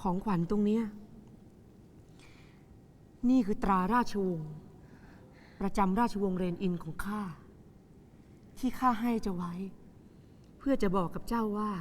ของขวัญตรงเนี้ยนี่คือตราราชวงศ์ประจำราชวงศ์เรนอินของข้า ที่ข้าให้เจ้าไว้ เพื่อจะบอกกับเจ้าว่า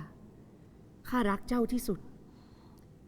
ข้ารักเจ้าที่สุด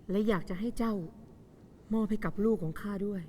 และอยากจะให้เจ้ามอบให้กับลูกของข้าด้วย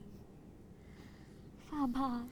ฝ่าบาท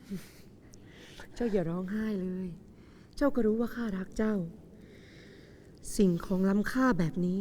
เจ้าอย่าร้องไห้เลย เจ้าก็รู้ว่าข้ารักเจ้า สิ่งของล้ำค่าแบบนี้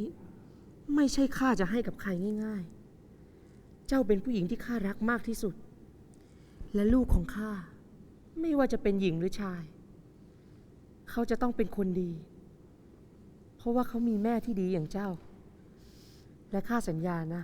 ไม่ใช่ข้าจะให้กับใครง่ายๆ เจ้าเป็นผู้หญิงที่ข้ารักมากที่สุด และลูกของข้าไม่ว่าจะเป็นหญิงหรือชาย เขาจะต้องเป็นคนดี เพราะว่าเขามีแม่ที่ดีอย่างเจ้า และข้าสัญญานะ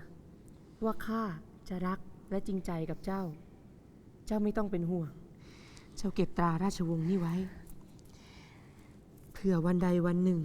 ว่าข้าจะรักและจริงใจกับเจ้า เจ้าไม่ต้องเป็นห่วง เจ้าเก็บตราราชวงศ์นี่ไว้ เผื่อวันใดวันหนึ่ง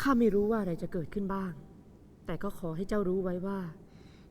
ข้าไม่รู้ว่าอะไรจะเกิดขึ้นบ้าง แต่ก็ขอให้เจ้ารู้ไว้ว่า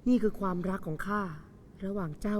นี่คือความรักของข้า ระหว่างเจ้า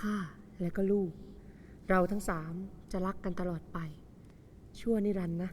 ข้า และก็ลูก เราทั้งสามจะรักกันตลอดไป ชั่วนิรันดร์นะ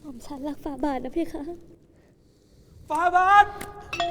หม่อมฉันรักฝ่าบาทนะพี่คะ ฟาบาท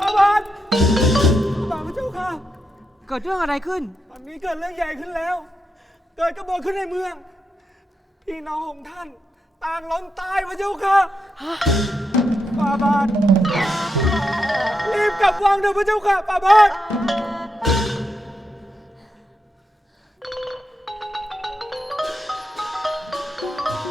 ฟาบาทฟาบาทพระเจ้าค่ะ เกิดเรื่องอะไรขึ้น ตอนนี้เกิดเรื่องใหญ่ขึ้นแล้ว เกิดกระบฏขึ้นในเมือง พี่น้องของท่าน ต่างล้มตายพระเจ้าค่ะฟาบาทรีบกลับวังเถอะพระเจ้าค่ะฟาบาท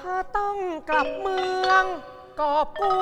ข้าต้องกลับเมืองกอบกู้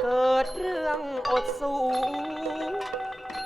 เกิดเรื่องอดสู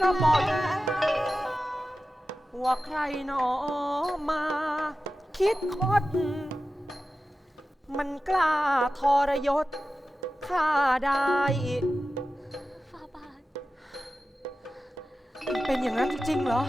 ก็บอกว่าใครหนอมา คิดคด มันกล้าทรยศข้าได้ฝ่าบาทเป็นอย่างนั้นจริงๆเหรอ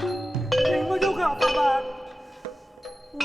จริงพระเจ้าค่ะฟาบาท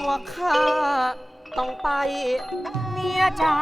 ว่าข้าต้องไปเมียจ๋า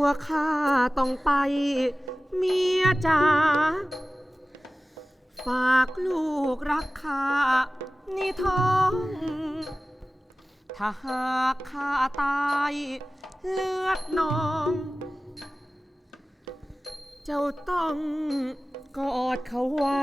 ว่าข้าต้องไป เมียจ๋าฝากลูกรักข้านี่ท้อง ถ้าหากข้าตายเลือดนอง เจ้าต้องกอดเขาไว้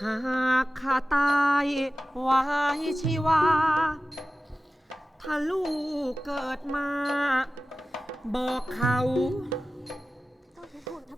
หากข้าตายไว้ชีวา ถ้าลูกเกิดมา บอกเขา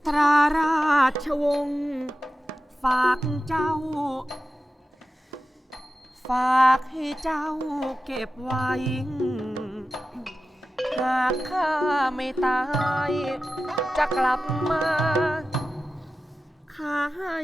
ตราราชวงศ์ฝากเจ้า ฝากให้เจ้าเก็บไว้ หากข้าไม่ตาย จะกลับมาข้าให้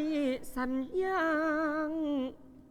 สัญญา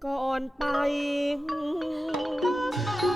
ก่อนไป ดู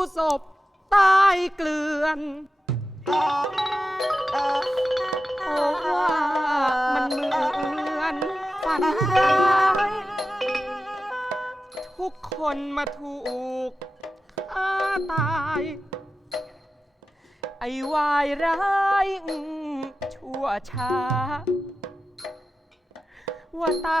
ตา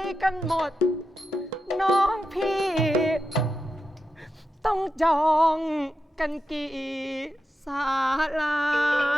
ยกันหมด น้องพี่ ต้องจองกันกี่สาลา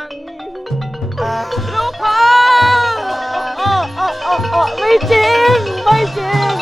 งลูกพ่อไม่จริง ไม่จริง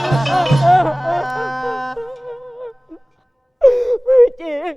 ไม่จริง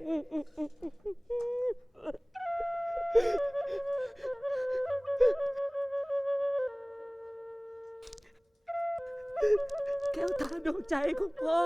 แก้วตาดวงใจของพ่อ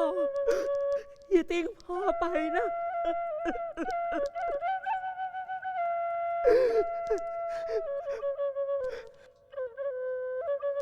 อย่าทิ้งพ่อไปนะ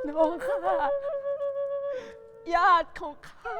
น้องข้าญาติของข้า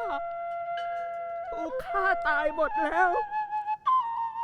ถูกฆ่าตายหมดแล้ว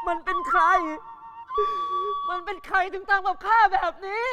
มันเป็นใคร มันเป็นใครถึงทำกับข้าแบบนี้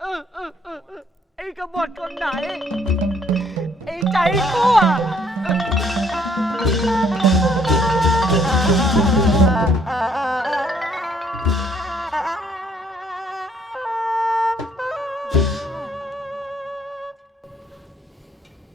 เออเออเออเออไอ้กบฏคนไหน ใจชั่ว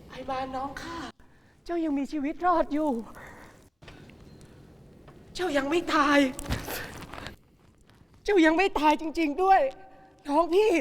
ไอ้บ้านน้องข้าเจ้ายังมีชีวิตรอดอยู่ เจ้ายังไม่ตาย เจ้ายังไม่ตายจริง ๆด้วย น้องพี่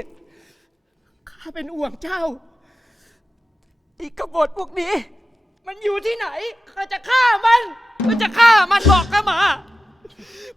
ข้าเป็นห่วงเจ้า อีกกบฏพวกนี้ มันอยู่ที่ไหนข้าจะฆ่ามัน มันจะฆ่ามันบอกข้ามา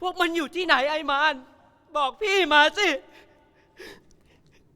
พวกมันอยู่ที่ไหนไอ้มานบอกพี่มาสิ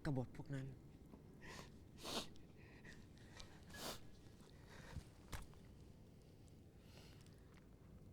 กบฏพวกนั้น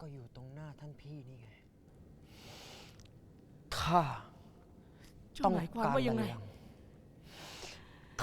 ก็อยู่ตรงหน้าท่านพี่นี่ไงข้า เจ้าต้องหมายความการว่ายังไงบัลลังก์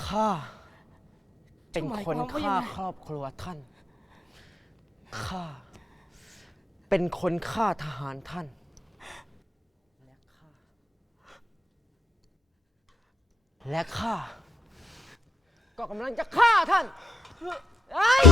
ข้า เป็นเจ้าหมายคนความว่ายัฆ่างไงครอบครัวท่านข้าเป็นคนฆ่าทหารท่าน และข้าและข้าก็กำลังจะฆ่าท่านไอ้ย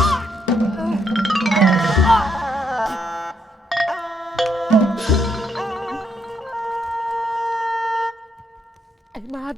ไอ้มาด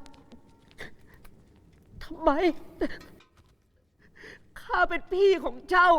ทำไมข้า เป็นพี่ของเจ้า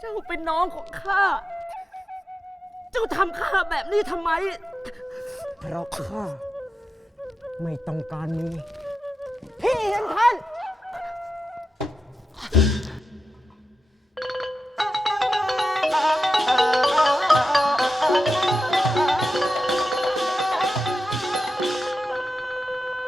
เจ้าเป็นน้องของข้า เจ้าทำข้าแบบนี้ทำไม เพราะข้าไม่ต้องการมีพี่ท่านท่าน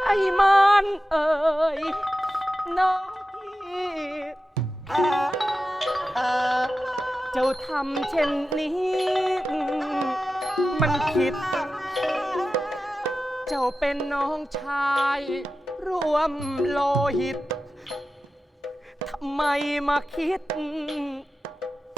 ไอ้มานเอ่ยน้องพี่ เจ้าทำเช่นนี้ มันผิด เจ้าเป็นน้องชายร่วมโลหิต ทำไมมาคิด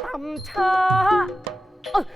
ทำช้าเอ้ย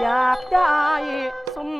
อยากได้สม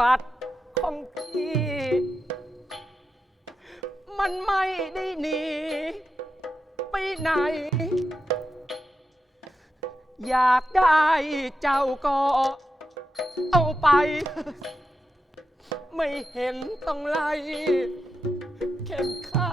บัติ มันไม่ได้หนีไปไหน อยากได้เจ้าก็เอาไป ไม่เห็นต้องไล่เข็นฆ่า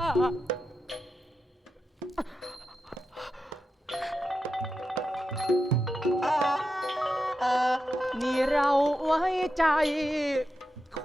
นี่เราไว้ใจ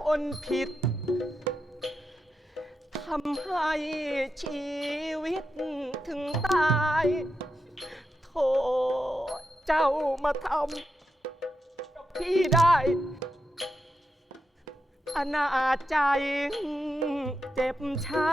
คนผิด ทำให้ชีวิตถึงตายโธ่เจ้ามาทำกับพี่ได้ อนาจใจเจ็บชา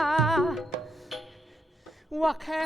ว่าแค้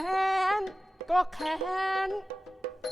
นก็แค้น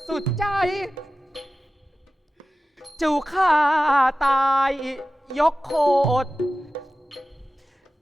สุดใจ เจ้าข้าตาย ยกโคตร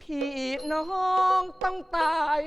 พี่น้องต้องตาย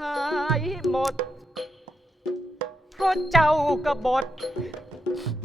หายหมด เพราะเจ้ากบฏ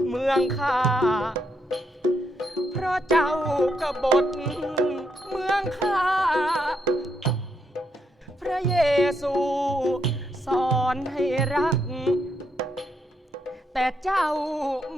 เมืองข้า เพราะเจ้ากบฏ เมืองข้า พระเยซูสอนให้รัก แต่เจ้า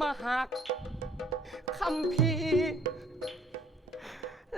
มาหักคำพี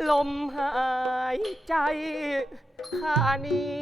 ลมหายใจข้านี้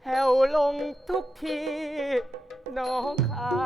แผ่วลงทุกที น้องข้า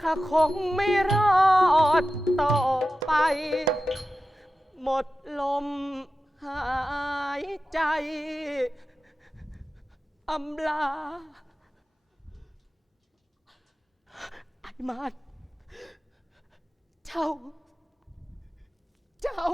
ข้าคงไม่รอดต่อไป หมดลมหายใจอำลาไอ้มาดเจ้า เจ้า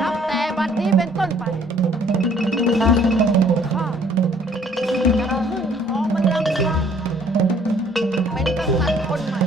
นับแต่บัดนี้เป็นต้นไป ข้าจะขึ้นของมันลังคาเป็นกษัตริย์คนใหม่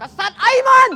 กษัตริย์ไอ้มัน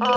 ข้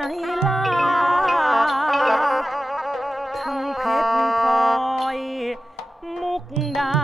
ในล่าทั้งเพชรพลอย มุกดา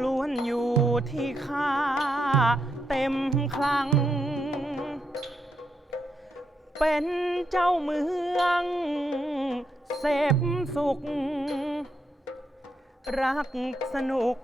ล้วนอยู่ที่ข้าเต็มคลัง เป็นเจ้าเมืองเสพสุข รักสนุก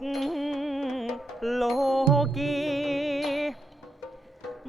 โลกี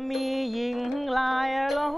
มีหญิงลายล้อ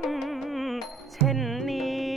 ม เช่นนี้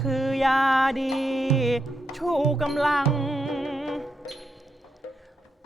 คือยาดี ชูกำลัง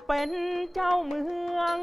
เป็นเจ้าเมือง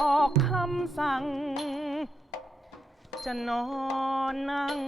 ออกคำสั่ง จะนอนนั่ง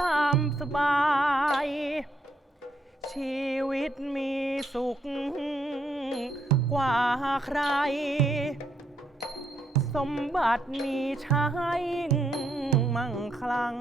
ตามสบาย ชีวิตมีสุข กว่าใคร สมบัติมีใช้มั่งคลัง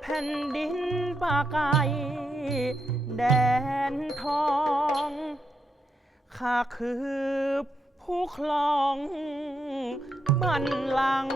แผ่นดินป่าไกลแดนทองข้าคือผู้คลองบันลัง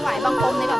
ไหวบังคมนี่ก่อน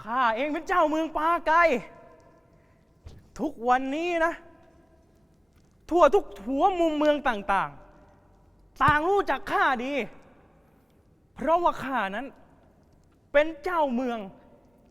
ข้าเองเป็นเจ้าเมืองปาไกทุกวันนี้นะ ทั่วทุกหัวมุมเมืองต่าง ๆ ต่างรู้จักข้าดี เพราะว่าข้านั้น เป็นเจ้าเมือง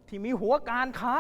ที่มีหัวการค้า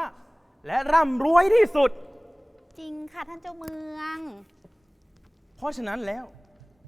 และร่ำรวยที่สุด จริงค่ะท่านเจ้าเมือง เพราะฉะนั้นแล้ว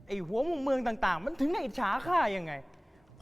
ไอ้หัวมุมเมืองต่าง ๆ มันถึงได้อิจฉาข้ายังไงเพ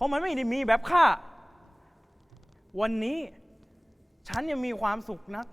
ราะมันไม่ได้มีแบบข้าวันนี้ฉันยังมีความสุขนัก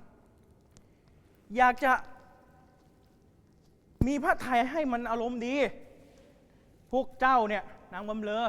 อยากจะมีพระไทยให้มันอารมณ์ดี พวกเจ้าเนี่ยนางบำเลอ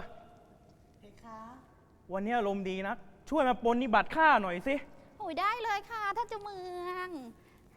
วันนี้อารมณ์ดีนัก ช่วยมาปรนนิบัติข้าหน่อยสิ โอ้ยได้เลยค่ะท่านเจ้าเมือง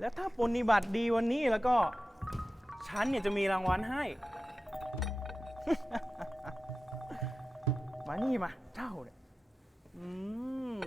แล้วถ้าปรนนิบัติดีวันนี้แล้วก็ ฉันเนี่ยจะมีรางวัลให้ มานี่มา เจ้าเนี่ยอืม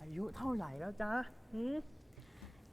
อายุเท่าไหร่แล้วจ๊ะหืม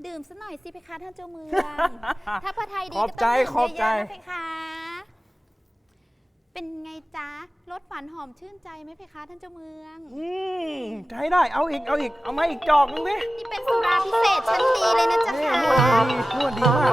ดื่มสักหน่อยสิเพคะท่านเจ้าเมือง ถ้าพระไทยดีขอบก็ใจต้องดื่มขอบใจเยอะๆนะเพคะ เปเป็นไงจ๊ะรสฝันหอมชื่นใจไหมเพคะท่านเจ้าเมือง อืมใช้ได้เอาอีกเอาอีกเอามาอีกจอกนึงดินี่เป็นสุราพิเศษชั้นดีเลยนะจ๊ะนี่ค่ะนวดดีนวดดีมาก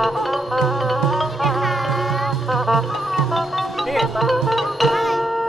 นี่เพคะ นี่ใช่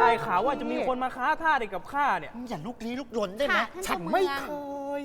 ได้ข่าวว่าจะมีคนมาค้าท่าเด็กกับข้าเนี่ยมึงอย่าลุกลี้ลุกลนได้ไหมค่ะท่านฉัเจ้านเมืไม่องเคย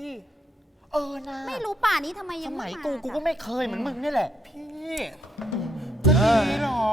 เออนะไม่รู้ป่านี้ทำไมสยังมัยไากูกูจ๊ะก็ไม่เคยเหมือนมึงนี่แหละ พี่จะดีเหรอ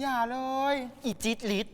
อย่าเลยอีจิตลิศ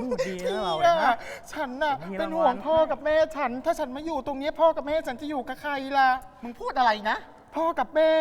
พูดดีนะเราพี่เนี่ยอะนะ ฉันน่ะ มีเป็นรางวัลห่วงพ่อกับแม่ฉัน ถ้าฉันมาอยู่ตรงนี้พ่อกับแม่ฉันจะอยู่กับใครล่ะ มึงพูดอะไรนะ พ่อกับแม่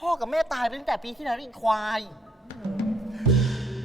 พ่อกับแม่ตายไปตั้งแต่ปีที่แล้วอีกควาย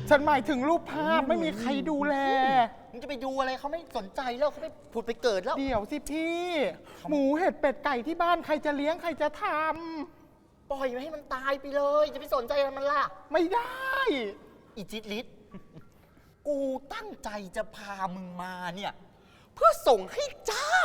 ฉันหมายถึงรูปภาพไม่มีใครดูแล มึงจะไปดูอะไรเขาไม่สนใจแล้วเขาไม่ผุดไปเกิดแล้ว เดี๋ยวสิพี่ หมูเห็ดเป็ดไก่ที่บ้านใครจะเลี้ยงใครจะทปล่อยมันให้มันตายไปเลย จะไปสนใจอะไรมันล่ะำไม่ได้ อีจิตลิศกูตั้งใจจะพามึงมาเนี่ย เพื่อส่งให้เจ้า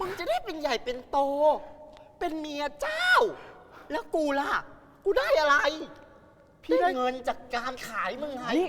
มึงจะได้เป็นใหญ่เป็นโต เป็นเมียเจ้า แล้วกูล่ะ กูได้อะไร พี่ได้ได้เงินจากการขายมึงไงนี่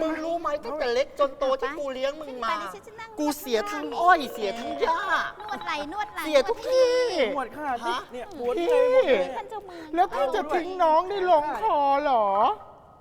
มึงรู้ไหมตั้งแต่เล็กจนโตที่กูเลี้ยงมึงมาไปดิฉันจะนั่ง กูเสียทั้งอ้อยเสียทั้งหญ้านวดไหลนวดไหลเสียทุกที่ปวดข้าสิฮะ เนี่ยปวดพี่ใจหมดเลยท่านเจ้าเมืองแล้วพี่จะทิ้งน้องได้ลงคอเหรอ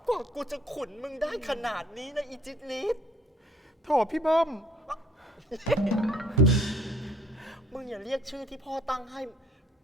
กว่ากูจะขุนมึงได้ขนาดนี้นะอีจิตลิศโถพี่เบิ้ม มึงอย่าเรียกชื่อที่พ่อตั้งให้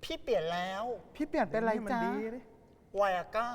พี่เปลี่ยนแล้ว พี่เปลี่ยนเป็นอะไรให้มันจ๊ะ ดีดิ ไวอาก้า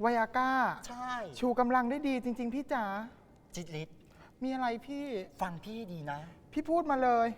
ไวอาก้า ใช่ชูกำลังได้ดีจริง ๆ พี่จ๋า จิตลิศมีอะไรพี่ ฟังพี่ให้ดีนะพี่พูดมาเลย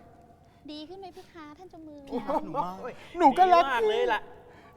ดีขึ้นไหมเพคะท่านเจ้าเมืองพี่รักหนูมากหนูก็รักดีมากพี่ เลยล่ะ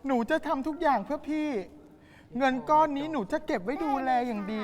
หนูจะทำทุกอย่างเพื่อพี่ เงินก้อนนี้หนูจะเก็บไว้ดูแลอย่างดี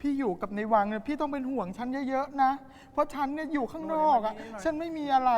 พี่อยู่กับในวังเนี่ยพี่ต้องเป็นห่วงฉันเยอะๆนะ เพราะฉันเนี่ยอยู่ข้างนอกอะ ฉันไม่มีอะไร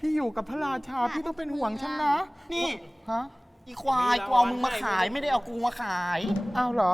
พี่อยู่กับพระราชา พี่ต้องเป็นห่วงฉันนะนี่ ฮะ อีควายกูเอามึงมาขายไม่ได้เอากูมาขาย อ้าวเหรอ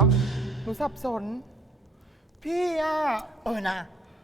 หนูสับสน พี่อะ เออนะ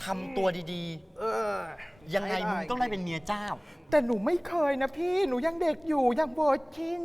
ทำตัวดีเออๆ ยังไงมึงต้องได้เป็นเมียเจ้า แต่หนูไม่เคยนะพี่ หนูยังเด็กอยู่ยังเวอร์จิน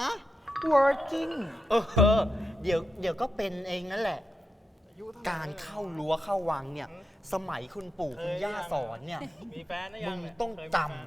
ฮะ เวอร์จินเออ เดี๋ยวเดี๋ยวก็เป็นเองนั่นแหละ การเข้ารั้วเข้าวังเนี่ย สมัยคุณปู่คุณย่าสอนเนี่ย มีแฟนนะยัมึงงเนี่ยต้องเคยมีจแฟน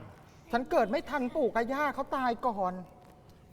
ฉันเกิดไม่ทันปู่กับย่าเขาตายก่อนำ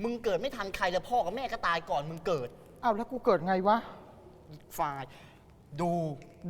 มึงเกิดไม่ทันใครแล้วพ่อกับแม่ก็ตายก่อนมึงเกิดเอาแล้วกูเกิดไงวะ ฝ่าย ดู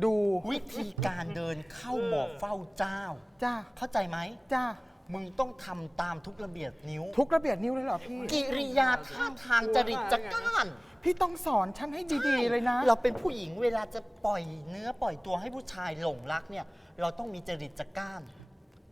ดูวิธีการเดินเข้าหมอบเฝ้าเจ้า จ้าเข้าใจไหม จ้ามึงต้องทำตามทุกระเบียบนิ้ว ทุกระเบียดนิ้วเลยเหรอพี่ กิริยาท่าทางจริตจักร้านพี่ต้องสอนฉันให้ดีๆเลยนะ เราเป็นผู้หญิงเวลาจะปล่อยเนื้อปล่อยตัวให้ผู้ชายหลงรักเนี่ย เราต้องมีจริตจักร้าน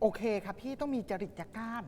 โอเคครับพี่ต้องมีจริตจักร้าน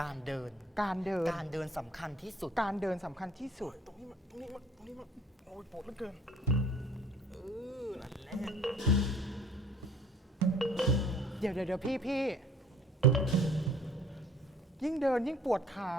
การเดิน การเดิน การเดินสำคัญที่สุด การเดินสำคัญที่สุด ตรงนี้มาตรงนี้มาตรงนี้มาโอ้ยปวดเหลือเกินเออนั่นแหละเดี๋ยวเดี๋ยวเดี๋ยวพี่พี่ ยิ่งเดินยิ่งปวดขา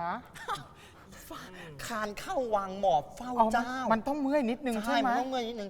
คานเข้าวังหมอบเฝ้าเอามันเจ้ามันต้องเมื่อยนิดนึงใช่ใช่ไหมมันต้องเมื่อยนิดนึง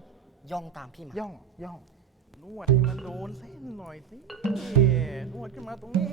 ย่องตามพี่มาย่องย่อง นวดให้มันโดนเส้นหน่อยสินวดขึ้นมาตรงนี้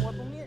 นวดตรงนี้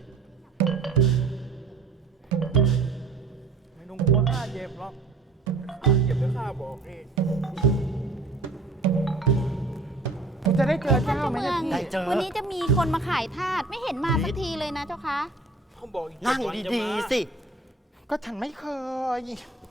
ไม่ต้องกลัวข้าเจ็บหรอกข้าเจ็บแล้วข้าบอกเองกูจะได้เจอท่านเจ้าเจ้าไหมเมืเนี่อยงพี่ ได้เจอ วันนี้จะมีคนมาขายทาสไม่เห็นมาสักทีเลยนะเจ้าคะเขาบอกอีกนั่งเจ็วันจะดีมาๆสิ ก็ฉันไม่เคย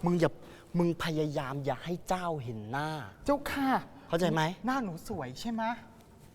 มึงอย่า มึงพยายามอย่าให้เจ้าเห็นหน้า เจ้าค่ะ เข้าใจไหม หน้าหนูสวยใช่ไหม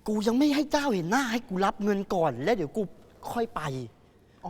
กูยังไม่ให้เจ้าเห็นหน้าให้กูรับเงินก่อน แล้วเดี๋ยวกูค่อยไป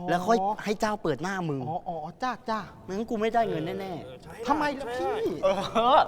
แล้วค่อยให้เจ้าเปิดหน้ามึงอ๋ออ๋อจ้าจ้าไม่งั้นกูไม่ได้เงินแน่เออใช้ด้ทำไมล่ะใช้พี่ได้ๆเออ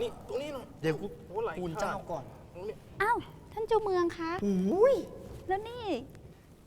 นี่ตรงนี้หน่อยเดี๋ยวกูโอ้ไหล่ปูนข้เจ้าก่อนตรงนี้อ้าวท่านเจ้าเมืองคะอุ้ยแล้วนี่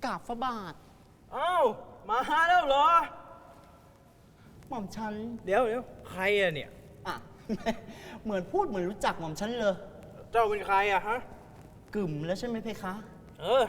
กราบฟาบาทอ้าวมาแล้วเหรอหม่อมฉันเดี๋ยวเดี๋ยวใครอะเนี่ยอะเหมือนพูดเหมือนรู้จักหม่อมฉันเลย เจ้าเป็นใครอะฮะกึ่มแล้วใช่ไหมเพคะ เออ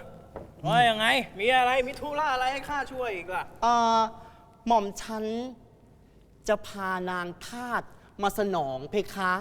ว่ายังไง มีอะไร มีธุระอะไรให้ข้าช่วยอีกล่ะ เอ่อหม่อมฉันจะพานางทาสมาสนองเพคะ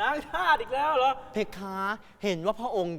นางชาติอีกแล้วเหรอ เพคะเห็นว่าพระองค์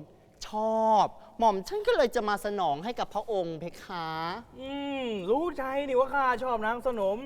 ชอบ หม่อมฉันก็เลยจะมาสนองให้กับพระองค์เพคะ อืม รู้ใจนี่ว่าข้าชอบนางสนม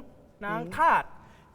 นางทาต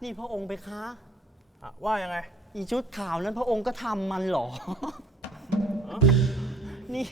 นี่พระองค์เพคะอะว่ายังไง อีชุดขาวนั้นพระองค์ก็ทำมันเหรอ นี่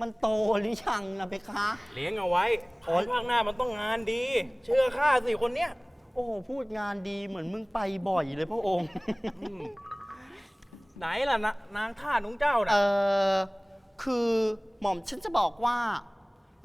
มันโตหรือยังนะเพคะ เลี้ยงเอาไว้ภายภาคหน้ามันต้องงานดี เชื่อข้าสิคนเนี้ยโอ้โหพูดงานดีเหมือนมึงไปบ่อยเลยพระองค์ไหนล่ะนะนางท่าสของเจ้าเอน่ะอคือหม่อมฉันจะบอกว่า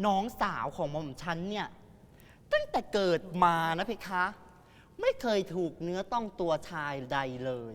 น้องสาวของหม่อมฉันเนี่ย ตั้งแต่เกิดมานะเพคะ ไม่เคยถูกเนื้อต้องตัวชายใดเลย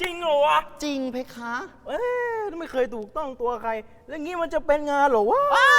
จริงเหรอวะจริงเพคะ เอ๊ะไม่เคยถูกต้องตัวใคร แล้วงี้มันจะเป็นงานเหรอวะว้า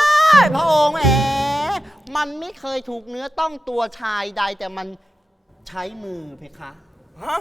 ยพระองค์แหมมันไม่เคยถูกเนื้อต้องตัวชายใดแต่มันใช้มือเพคะ ฮะ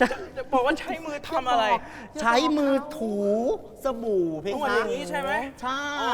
จะจะบอกว่าใช้มือทำอะไร ใช้มือถูสบู่เพนวดคะอย่างนี้ใช่ไหมใช่ อ๋อ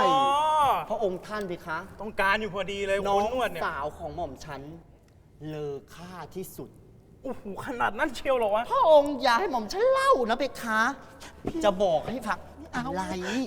พระองค์ท่านเพคะ ต้องการอยู่พอดีเลยน้คอนงนวดเนี่ย สาวของหม่อมฉันเลอค่าที่สุด โอ้โหขนาดนั้นเชียวเหรอวะ พระองค์อย่าให้หม่อมฉันเล่านะเพคะ จะบอกให้ฟังเอาอะไร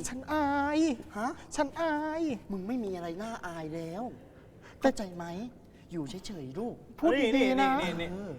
ฉันอายฮะ ฉันอาย มึงไม่มีอะไรน่าอายแล้วเข้าใจไหม อยู่เฉยๆลูก พูดดีๆนะนี่นี่นี่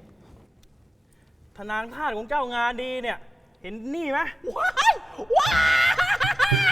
ทนางท่าสของเจ้างานดีเนี่ย เห็นนี่ไหมว้ายว้า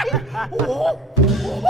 ยโอ้โหโอ้โห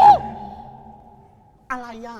อะไรอะ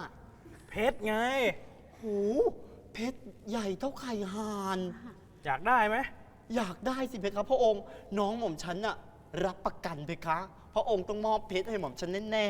เพชรไงโห เพชรใหญ่เท่าไข่ห่าน อยากได้ไหมอยากได้สิเพคะพระองค์น้องหม่อมฉันน่ะรับประกันเพคะ พระองค์ต้องมอบเพชรให้หม่อมฉันแน่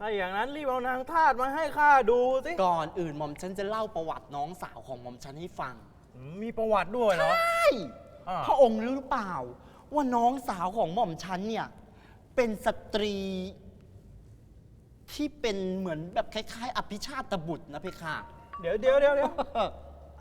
ถ้าอย่างนั้นรีบเอานางทาสมาให้ข้าดูสิๆก่อนอื่นหม่อมฉันจะเล่าประวัติน้องสาวของหม่อมฉันให้ฟังอืมมีประวัติด้วยเหรอ ใช่อ่า พระองค์รู้หรือเปล่า ว่าน้องสาวของหม่อมฉันเนี่ยเป็นสตรี ที่เป็นเหมือนแบบคล้าย ๆ อภิชาตบุตรนะเพคะ เดี๋ยวเดี๋ยวเดี๋ยวเดี๋ยว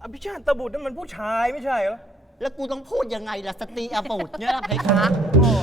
อภิชาติบุตรนั่นมันผู้ชายไม่ใช่เหรอแล้วกูต้องพูดยังไงล่ะสตรีอบุตรเนี่ยนะเพคะอ๋อ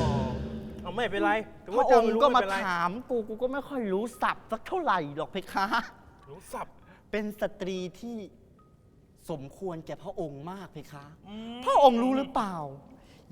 เอาไม่เป็นไรถึงพว่าระอเจ้างไม่ค์รู้ก็ไม่มาเป็นไรถามกูกูก็ไม่ค่อยรู้ศัพท์สักเท่าไหร่หรอกเพคะ รู้สับ เป็นสตรีที่สมควรแก่พระองค์มากเพคะ อืม พระองค์รู้หรือเปล่า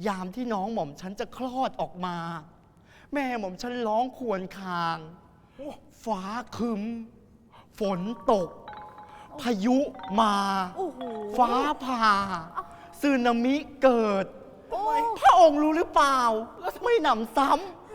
ยามที่น้องหม่อมฉันจะคลอดออกมา แม่หม่อมฉันร้องครวญคราง โอ้ฟ้าครึม ฝนตก พายุมา โอ้โห ฟ้าผ่าสึนามิเกิด โอ้พระองค์รู้หรือเปล่า ไม่หนำซ้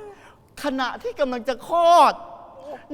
ำขณะที่กำลังจะคลอด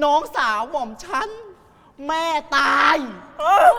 น้องสาวหม่อมฉัน แม่ตาย เอ้า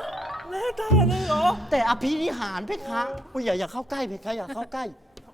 แม่ตายเลยเหรอ แต่อภินิหารเพคะโอ้ยอย่าอย่าเข้าใกล้เพคะอย่าเข้าใกล้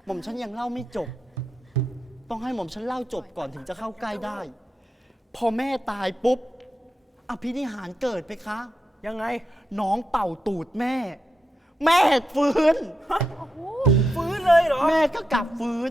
หม่อมฉันยังเล่าไม่จบ ต้องให้หม่อมฉันเล่าจบก่อนถึงจะเข้าใกล้ได้ พอแม่ตายปุ๊บ อภินิหารเกิดเพคะ ยังไง น้องเป่าตูดแม่ แม่ฟื้น ฟื้นเลยเหรอ แม่ก็กลับฟื้น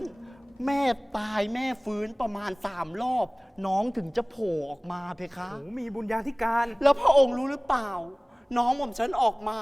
แม่ตายแม่ฟื้นประมาณสามรอบ น้องถึงจะโผล่ออกมาเพคะ โอ้มีบุญญาธิการ แล้วพระองค์รู้หรือเปล่า น้องหม่อมฉันออกมา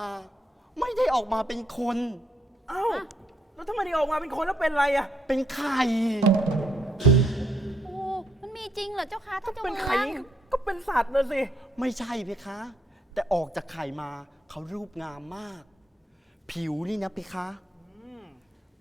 ไม่ได้ออกมาเป็นคน เอ้า แล้วทำไมได้ออกมาเป็นคนแล้วเป็นอะไรอะ เป็นไข่ โอ้ มันมีจริงเหรอเจ้าคะท่านเจ้าเป็นเมืไข่องก็เป็นสัตว์นะสิ ไม่ใช่เพคะ แต่ออกจากไข่มาเขารูปงามมาก ผิวนี่นะเพคะ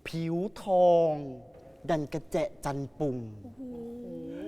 ผิวทอง ดันกระแจะจันปุง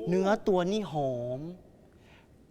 เนื้อตัวนี่หอม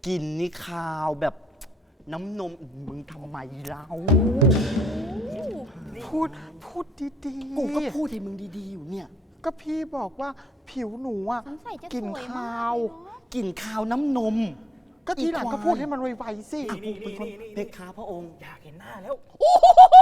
กลิ่นนี่คาวแบบน้ำนมมึงทำไมเล่าพูดพูดดีๆกูก็พูดให้มึงดี ๆ อยู่เนี่ย ก็พี่บอกว่าผิวหนูอะสงสัยจะกลิ่นสวยคามาวกเลยเนอะ กลิ่นคาวน้ำนม ก็ทีหลังก็พูดให้มันไวๆสินี่นี่นี่นี่เพคะพระองค์ อยากเห็นหน้าแล้ว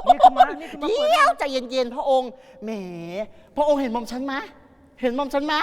นี่คือมานี่คือมาเปิดหเดี๋ยน้าวใจเย็นๆพระองค์ แหม พระองค์เห็นหมอมฉันไหมเห็นหมอมฉันไหม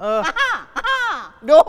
เอออ่าอ่าดู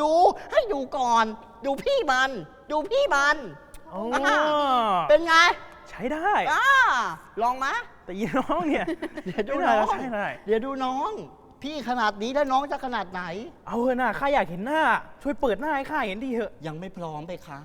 ดูให้ดูก่อน ดูพี่มัน ดูพี่มัน อ๋อเป็นไงใช้ได้ อ่าลองมะแต่ยีน้องเนี่ยเดี๋ยวดูไม่น้ได้องใช่ได้ เดี๋ยวดูน้อง พี่ขนาดนี้แล้วน้องจะขนาดไหน เอาเถอะนะข้าอยากเห็นหน้า ช่วยเปิดหน้าให้ข้าเห็นทีเถอะ ยังไม่พร้อมไปคะ